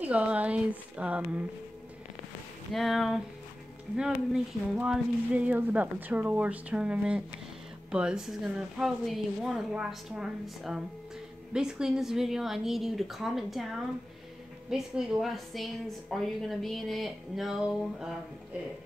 Hey guys, um, now, now I've been making a lot of these videos about the Turtle Wars tournament, but this is gonna probably be one of the last ones. Um, basically in this video, I need you to comment down, basically the last things, are you gonna be in it? No, um, if,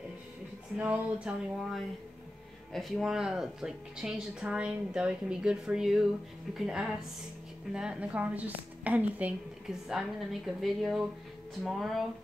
if it's no, tell me why. If you wanna, like, change the time, that way it can be good for you, you can ask that in the comments, just anything, because I'm gonna make a video tomorrow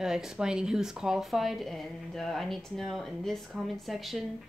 uh, explaining who's qualified, and uh, I need to know in this comment section.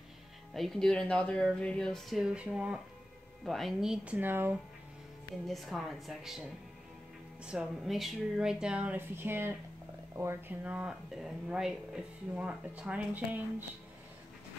Uh, you can do it in the other videos too if you want, but I need to know in this comment section. So make sure you write down if you can't or cannot, and write if you want a time change.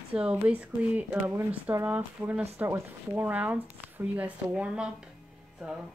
So basically, uh, we're gonna start off. We're gonna start with four rounds for you guys to warm up. So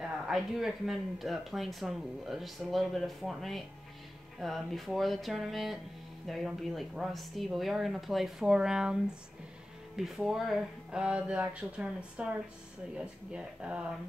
uh, I do recommend uh, playing some uh, just a little bit of Fortnite uh, before the tournament. That you don't be like rusty. But we are gonna play four rounds before uh, the actual tournament starts, so you guys can get um,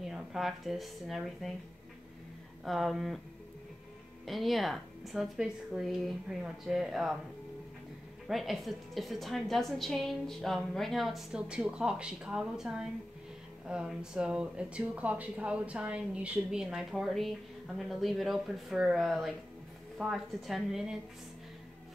you know practice and everything. Um, and yeah, so that's basically pretty much it. Um, right, if the if the time doesn't change, um, right now it's still two o'clock Chicago time. Um, so at 2 o'clock Chicago time, you should be in my party. I'm going to leave it open for uh, like 5 to 10 minutes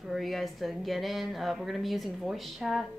for you guys to get in. Uh, we're going to be using voice chat.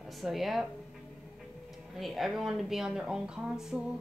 Uh, so yeah, I need everyone to be on their own console.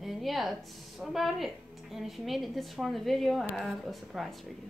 And yeah, that's about it. And if you made it this far in the video, I have a surprise for you.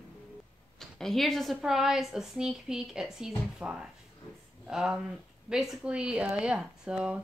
And here's a surprise, a sneak peek at season 5. Um, basically, uh, yeah, so